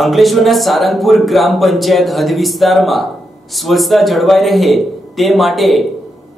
અંકલેશ્વરના સારંગપુર ગ્રામ પંચાયત હદ વિસ્તારમાં સ્વચ્છતા જળવાઈ રહે તે માટે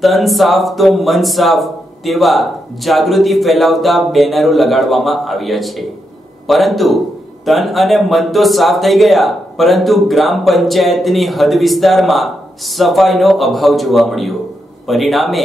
તન સાફ તો મન સાફ તેવા જાગૃતિ ફેલાવતા બેનરો લગાડવામાં આવ્યા છે. પરંતુ તન અને મન તો સાફ થઈ ગયા, પરંતુ ગ્રામ પંચાયતની હદ વિસ્તારમાં સફાઈનો અભાવ જોવા મળ્યો. પરિણામે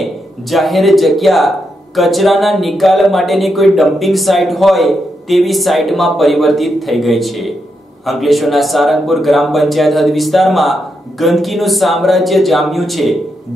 જાહેર જગ્યા કચરાના નિકાલ માટેની કોઈ ડમ્પિંગ સાઇટ હોય તેવી સાઇટમાં પરિવર્તિત થઈ ગઈ છે. અંકલેશ્વરના સારંગપુર ગ્રામ પંચાયત હદ વિસ્તારમાં ગંદકીનું સામ્રાજ્ય જામ્યું છે.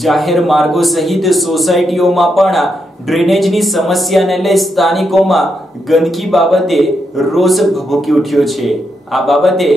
જાહેર માર્ગો સહિત સોસાયટીઓમાં પણ ડ્રેનેજની સમસ્યાને લઈ સ્થાનિકોમાં ગંદકી બાબતે રોષ ભભૂકી ઉઠ્યો છે. આ બાબતે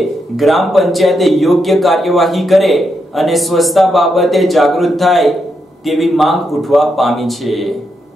ગ્રામ પંચાયતે યોગ્ય કાર્યવાહી કરે અને સ્વચ્છતા બાબતે જાગૃત થાય તેવી માંગ ઉઠવા પામી છે.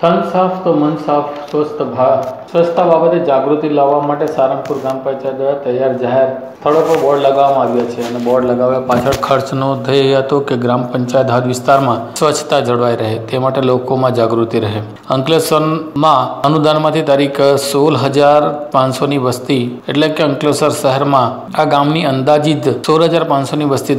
તન સાફ તો મન સાફ, સ્વસ્થ ભા, સ્વચ્છતા બાબતે જાગૃતિ લાવવા માટે સારંગપુર ગ્રામ પંચાયત દ્વારા તૈયાર જાહેર સ્થળો પર બોર્ડ લગાવવામાં આવ્યા છે અને બોર્ડ લગાવ્યા પાછળ ખર્ચનો ધ્યેય હતો કે ગ્રામ પંચાયત હદ વિસ્તારમાં સ્વચ્છતા જળવાઈ રહે, તે માટે લોકોમાં જાગૃતિ રહે. અંકલેશ્વરમાં અનુદાનમાંથી તારીખ સોળ હજાર પાંચસોની વસ્તી, એટલે કે અંકલેશ્વર શહેરમાં આ ગામની અંદાજિત સોળ હજાર પાંચસોની વસ્તી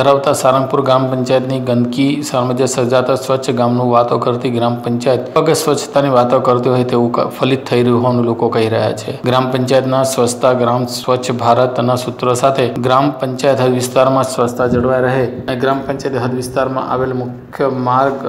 ધરાવતા સારંગપુર ગ્રામ પંચાયતની ગંદકી સામે સર્જાતા સ્વચ્છ ગામનું વાતો કરતી ગ્રામ પંચાયત પગ સ્વચ્છતાની વાતો કરતી હોય તેવું ફલિત થઈ રહ્યું હોવાનું લોકો કહી રહ્યા છે. ગ્રામ પંચાયતના સ્વચ્છતા, ગ્રામ સ્વચ્છ ભારતના સૂત્રો સાથે ગ્રામ પંચાયત હદ વિસ્તારમાં સ્વચ્છતા જળવાઈ રહે અને ગ્રામ પંચાયત હદ વિસ્તારમાં આવેલ મુખ્ય માર્ગ,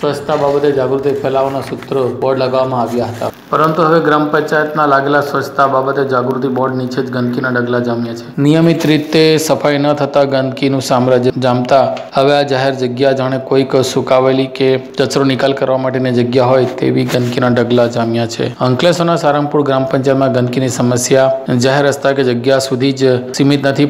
સ્વચ્છતા બાબતે જાગૃતિ ફેલાવવાના સૂત્રો બોર્ડ લગાવવામાં આવ્યા હતા. પરંતુ હવે ગ્રામ પંચાયતના લાગેલા સ્વચ્છતા બાબતે જાગૃતિ બોર્ડ નીચે જ ગંદકીના ડગલા જામ્યા છે. નિયમિત રીતે સફાઈ ન થતા ગંદકીનું સામ્રાજ્ય જામતા હવે આ જાહેર જગ્યા જાણે કોઈક સુકાવેલી કે કચરો નિકાલ કરવા માટેની જગ્યા હોય તેવી ગંદકીના ડગલા જામ્યા છે. અંકલેશ્વરના સારંગપુર ગ્રામ પંચાયતમાં ગંદકીની સમસ્યા. જાહેર રસ્તા કે જગ્યા સુધી જ સીમિત નથી,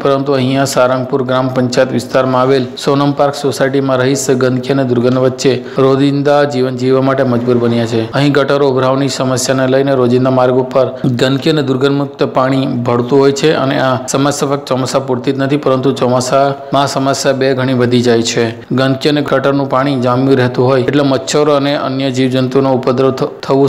પરંતુ અહીંયા સારંગપુર ગ્રામ પંચાયત વિસ્તારમાં આવેલ સોનમ પાર્ક સોસાયટીમાં રહીશ ગંદકી અને દુર્ગંધ વચ્ચે રોજિંદા જીવન જીવવા માટે મજબૂર બન્યા છે. અહીં ગટરો ઉભરાવની સમસ્યાને લઈને રોજિંદા માર્ગ ઉપર ગંદકી અને દુર્ગંધમુક્ત પાણી ભળતું હોય છે અને આ સમસ્યા ફક્ત ચોમાસા પૂરતી જ નથી, પરંતુ ચોમાસામાં સમસ્યા બે ઘણી વધી જાય છે. ગંદકી અને ગટરનું પાણી જામ્યું રહેતું હોય એટલે મચ્છરો અને અન્ય જીવજંતુનો ઉપદ્રવ ઉપદ્રવ થવું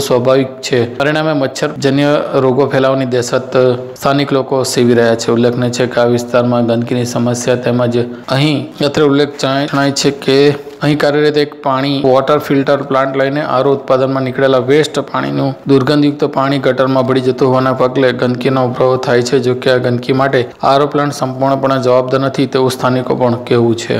સ્વાભાવિક છે. પરિણામે મચ્છરજન્ય રોગો ફેલાવાની દહેશત સ્થાનિક લોકો સેવી રહ્યા છે. ઉલ્લેખનીય છે કે આ વિસ્તારમાં ગંદકીની સમસ્યા તેમજ અહીં અત્રે ઉલ્લેખ જણાય છે કે અહીં કાર્યરત એક પાણી વોટર ફિલ્ટર પ્લાન્ટ લઈને આરો ઉત્પાદનમાં નીકળેલા વેસ્ટ પાણીનું દુર્ગંધયુક્ત પાણી ગટરમાં ભળી જતું હોવાના પગલે ગંદકીનો ઉભરાવો થાય છે જો કે આ ગંદકી માટે આરો પ્લાન્ટ સંપૂર્ણપણે જવાબદાર નથી તેવું સ્થાનિકો પણ કહેવું છે.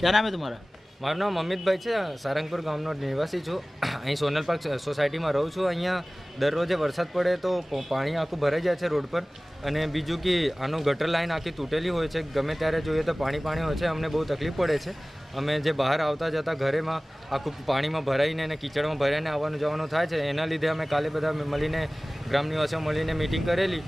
ક્યાં નામ તમારા? મારું નામ અમિતભાઈ છે, સારંગપુર ગામનો નિવાસી છું. અહીં સોનલ પાર્ક સોસાયટીમાં રહું છું. અહીંયા દરરોજે વરસાદ પડે તો પાણી આખું ભરાઈ જાય છે રોડ પર. અને બીજું કે આનું ગટર લાઈન આખી તૂટેલી હોય છે. ગમે ત્યારે જોઈએ તો પાણી પાણી હોય છે. અમને બહુ તકલીફ પડે છે. અમે જે બહાર આવતા જતા ઘરેમાં આખું પાણીમાં ભરાઈને અને કીચડમાં ભરાઈને આવવાનું જવાનું થાય છે. એના લીધે અમે કાલે બધા મળીને ગ્રામ નિવાસીઓ મળીને મિટિંગ કરેલી.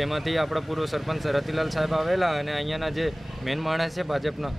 તેમાંથી આપણા પૂર્વ સરપંચ રતિલાલ સાહેબ આવેલા અને અહીંયાના જે મેન માણસ છે ભાજપના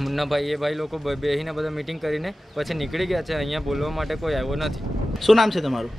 મુન્નાભાઈ એ ભાઈ લોકો બેસીને બધા મિટિંગ કરીને પછી નીકળી ગયા છે. અહીંયા બોલવા માટે કોઈ આવ્યો નથી. શું નામ છે તમારું?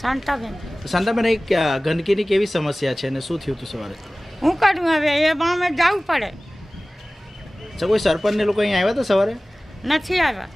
શાંતાબેન. શાંતાબેન એક ગંદકીની કેવી સમસ્યા છે અને શું થયું હતું સવારે? હું કરું હવે? એ અમે જવું પડે. અચ્છા કોઈ સરપંચને લોકો અહીં આવ્યા હતા સવારે? નથી આવ્યા.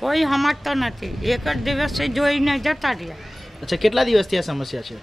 કોઈ સમજતો નથી. એક જ દિવસથી જોઈને જતા રહ્યા. અચ્છા કેટલા દિવસથી આ સમસ્યા છે?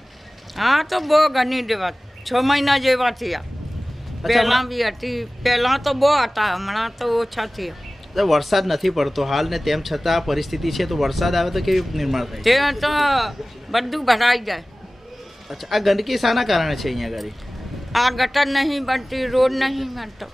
હા તો બહુ ઘણી દિવસ છ મહિના જેવા થયા. પહેલાં બી હતી. પહેલાં તો બહુ હતા હમણાં તો ઓછા થયા. વરસાદ નથી પડતો હાલ ને તેમ છતાં પરિસ્થિતિ છે તો વરસાદ આવે તો કેવી નિર્માણ થાય? તે તો બધું ભરાઈ જાય. અચ્છા આ ગંદકી શાના કારણે છે અહીંયા ઘરે આ ગટર નહીં બનતી રોડ નહીં બનતો.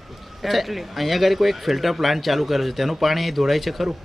એટલે. અહીંયા ઘરે કોઈ એક ફિલ્ટર પ્લાન્ટ ચાલુ કર્યો છે તેનું પાણી ધોડાય છે ખરું?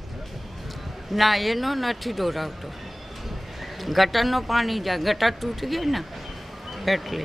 ના એનો નથી દોરાવતો ગટરનું પાણી જાય ગટર તૂટી ગઈ ને એટલે.